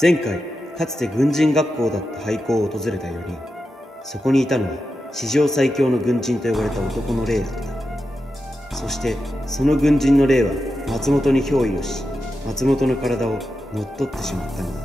前回かつて軍人学校だった廃校を訪れた4人そこにいたのは史上最強の軍人と呼ばれた男の霊だった。そしてその軍人の霊は松本に憑依をし松本の体を乗っ取ってしまったのだっ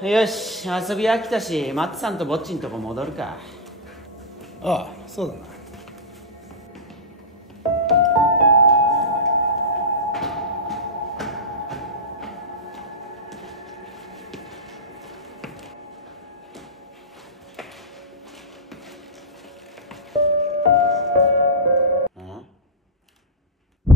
た。よし遊び飽きたしマッツさんとぼっちんとこ戻るか。ああそうだな。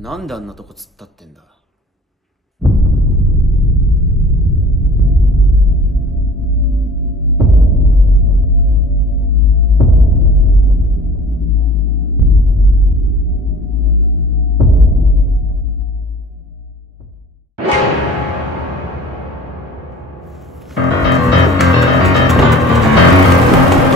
なんであんなとこ突っ立ってんだ？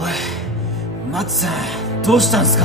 おい松さんどうしたんすか？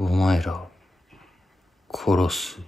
お前ら殺す。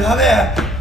やべえ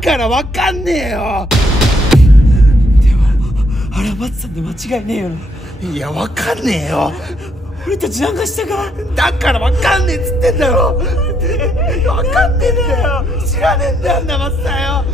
だからわかんねえよ。あれは松さんで間違いねえよな。いやわかんねえよ。俺たちなんかしたか？だからわかんねえっつってんだろ。わかんねえんだよ。知らねえんだよあんな松さんよ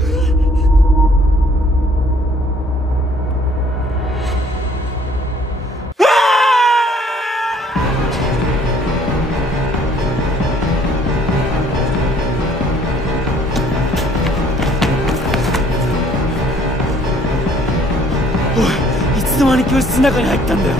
中に入ったんだよ。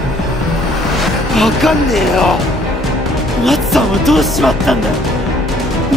わかんねえよ。松さんはどうしちまったんだよ。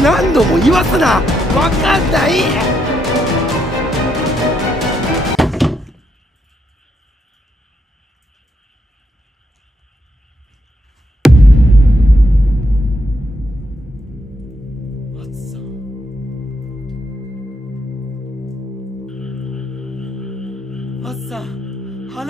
何度も言わすな。わかんない。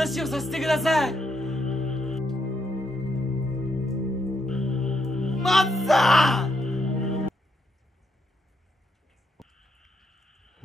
話をさせてください。マッサー！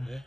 え？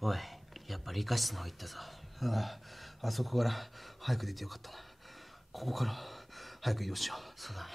おいやっぱ理科室の方行ったぞ。あああそこから早く出てよかったな。ここから早く移動しよう。そうだね。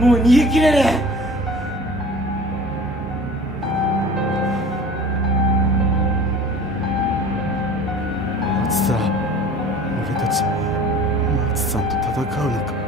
もう逃げきれね松田俺たち松さんと戦うのか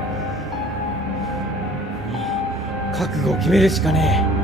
覚悟を決めるしかねえ。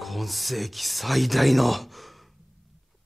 今世紀最大の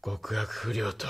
極悪不良と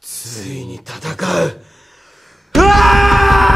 ついに戦う。うわあ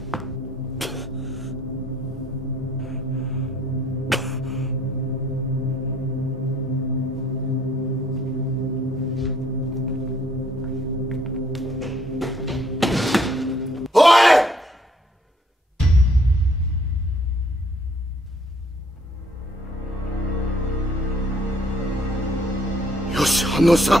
よし反応した。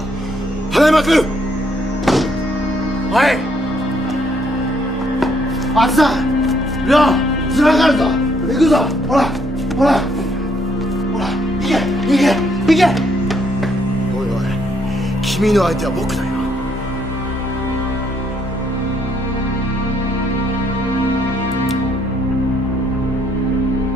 花山君はい。松さん亮つながるぞ。行くぞ。ほらほら。ほら行け行け行け。おいおい君の相手は僕だ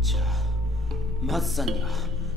じゃあ松さんには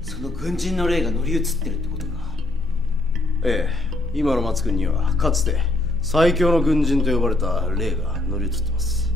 その軍人の霊が乗り移ってるってことか。ええ今の松君にはかつて最強の軍人と呼ばれた霊が乗り移ってます。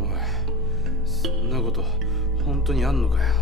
おいそんなこと本当にあんのかよ。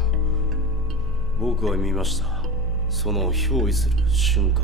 僕は見ました。その憑依する瞬間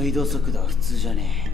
の移動速度は普通じゃね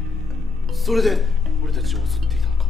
それで俺たちを襲っていたのか？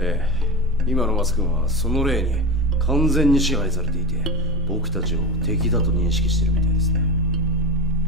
ええ。今の松君はその霊に完全に支配されていて僕たちを敵だと認識してるみたいですね。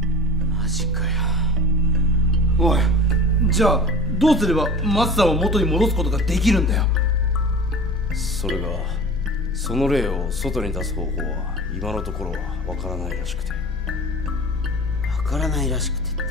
えマジかよ。おいじゃあどうすればマスさんを元に戻すことができるんだよ？それがその霊を外に出す方法は今のところはわからないらしくて。わからないらしくて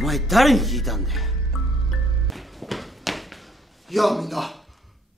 お前誰に聞いたんだよ。いやみんな。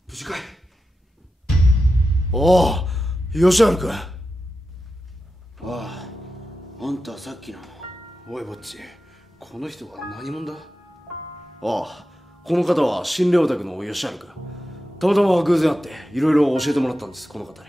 無事かい？おお吉原君あああんたはさっきの。おいぼっちこの人は何者だ？ああこの方は心霊オタクの吉原君たまたま偶然会っていろいろ教えてもらったんですこの方に。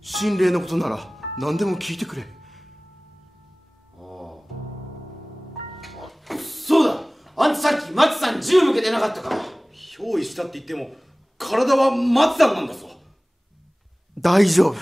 心霊のことなら何でも聞いてくれてなかったか。憑依したって言っても体は松さんなんだぞ。大丈夫。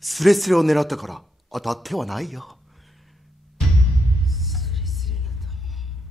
スレスレを狙ったから当たってはないよ。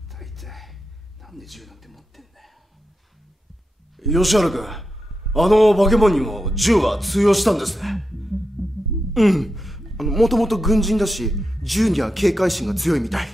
大体なんで銃なんて持ってんだよ。吉原君あの化け物にも銃は通用したんですね。うん。もともと軍人だし銃には警戒心が強いみたい。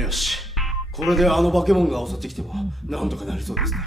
よしこれであの化け物が襲ってきてもなんとかなりそうですね。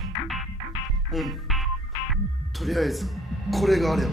うん。とりあえずこれがあれば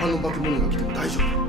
あの化け物が来ても大丈夫。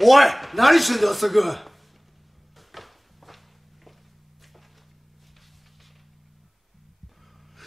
おい何してんだ安田君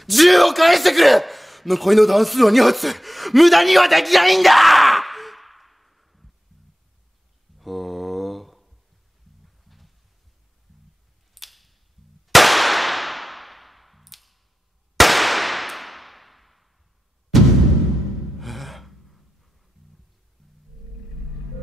銃を返してくれ。残りの弾数は2発無駄にはできないんだ！ほう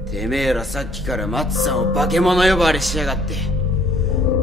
てめえらさっきから松さんを化け物呼ばわりしやがって。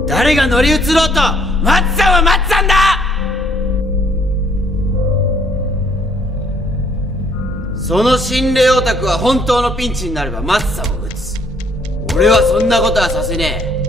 誰が乗り移ろうと松さんは松さんだ！その心霊オタクは本当のピンチになれば松さんを撃つ。俺はそんなことはさせねえ。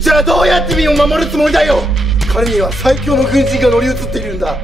じゃあどうやって民を守るつもりだよ。彼には最強の軍人が乗り移っているんだ。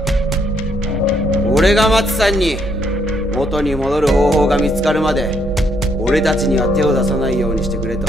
俺が松さんに元に戻る方法が見つかるまで俺たちには手を出さないようにしてくれと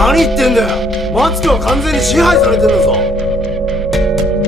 何言ってんだよ。マツコは完全に支配されてんだぞ。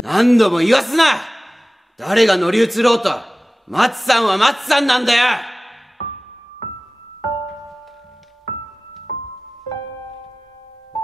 何度も言わすな。誰が乗り移ろうと。松さんは松さんなんだよ。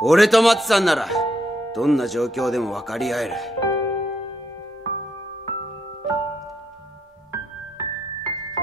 俺と松さんならどんな状況でも分かり合える。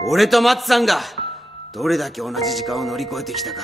俺と松さんがどれだけ同じ時間を乗り越えてきたか。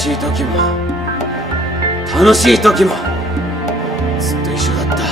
しい時も楽しい時もずっと一緒だった。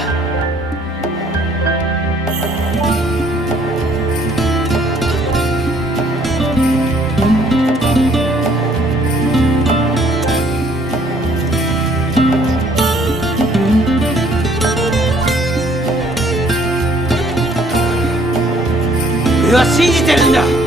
俺は信じてるんだ。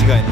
違いない。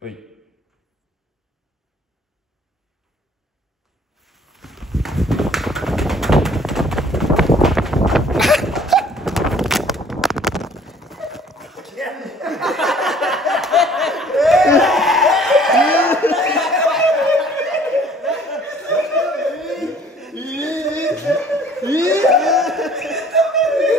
はい。